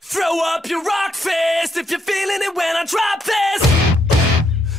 Throw up your Rawkfist if you're feeling it when I drop this.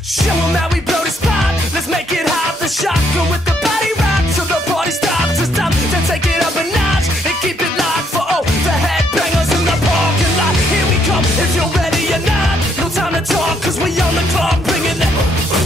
Show them how we blow this pop. Let's make it hot. The shotgun with the body rock till the party stops. It's time to take it up a notch and keep it locked for all the headbangers in the parking lot. Here we come if you're ready or not. No time to talk cause we on the clock. Bringing it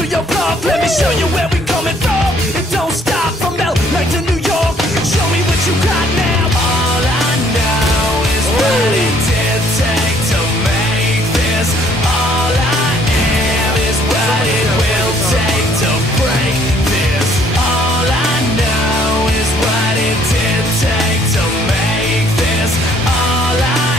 to your block. Let me show you where we coming from. It don't stop from L like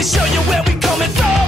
Let me show you where we coming from.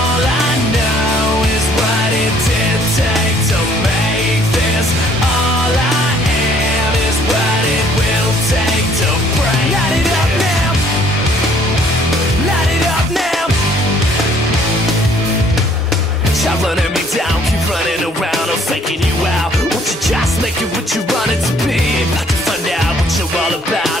Stop running me down, keep running around, I'm faking you out. Won't you just make it what you want it to be? About to find out what you're all about.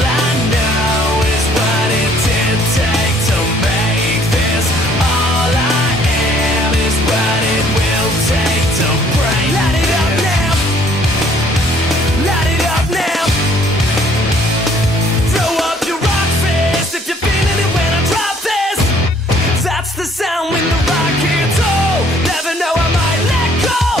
That's the sound when the rock hits. Oh, never know I might let go.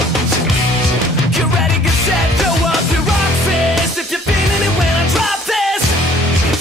Get ready, get set, throw up your rock fist if you're feeling it when I drop this.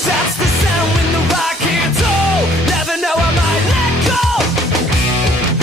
That's the sound when the rock hits. Oh, never know I might let go.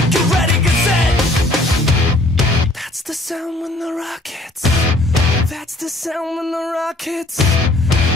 Get ready, get set. That's the sound when the rock hits. That's the sound when the rock hits.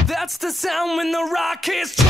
That's the sound when the rock hits.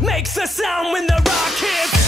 Makes the sound when the rock hits.